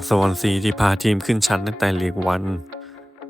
จากสวอนซีที่พาทีมขึ้นชั้นตั้งแต่ลีกวัน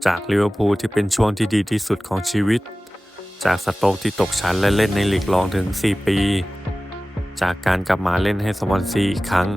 จากลิเวอร์พูลที่เป็นช่วงที่ดีที่สุดของชีวิต จากสโต๊กที่ตกชั้นและเล่นในลีกรองถึง 4 ปี จากการกลับมาเล่นให้สวอนซีอีกครั้ง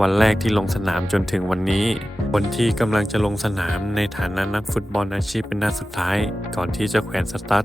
วันแรกที่ลงสนามจนถึงวันนี้ วันที่กำลังจะลงสนามในฐานะนักฟุตบอลอาชีพเป็นนัดสุดท้าย ก่อนที่จะแขวนสตั๊ด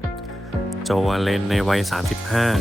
โจวาเลนในวัย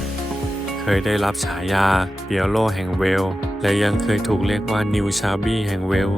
35 เคยได้รับฉายาเปียโลแห่งเวล และยังเคยถูกเรียกว่านิวชาบี้แห่งเวล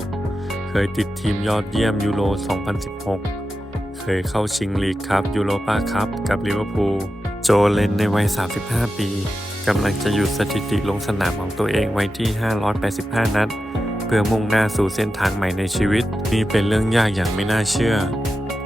เคยติดทีมยอดเยี่ยมยูโร 2016 เคยเข้าชิงลีกครับยูโรปาคัพกับลิเวอร์พูล โจเลนในวัย 35 ปีกำลังจะหยุดสถิติลงสนามของตัวเองไว้ที่ 585 นัด เพื่อมุ่งหน้าสู่เส้นทางใหม่ในชีวิต นี่เป็นเรื่องยากอย่างไม่น่าเชื่อ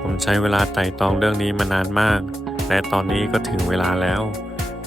ผมใช้เวลาไต่ตองเรื่องนี้มานานมาก และตอนนี้ก็ถึงเวลาแล้ว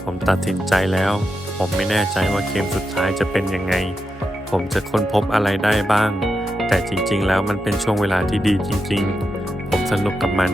ผมตัดสินใจแล้ว ผมไม่แน่ใจว่าเกมสุดท้ายจะเป็นยังไง ผมจะค้นพบอะไรได้บ้าง แต่จริงๆ แล้วมันเป็นช่วงเวลาที่ดีจริง ๆ ผมสนุกกับมัน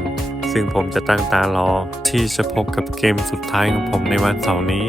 ซึ่งผมจะตั้งตารอ ที่จะพบกับเกมสุดท้ายของผมในวันเสาร์นี้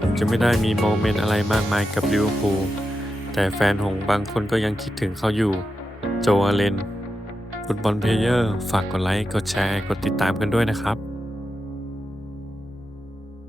ผมจะไม่ได้มีโมเมนต์อะไรมากมายกับลิเวอร์พูลแต่แฟนหงบางคนก็ยังคิดถึงเขาอยู่ โจอาเลนฟุตบอลเพลเยอร์ ฝากกดไลค์ กดแชร์ กดติดตามกันด้วยนะครับ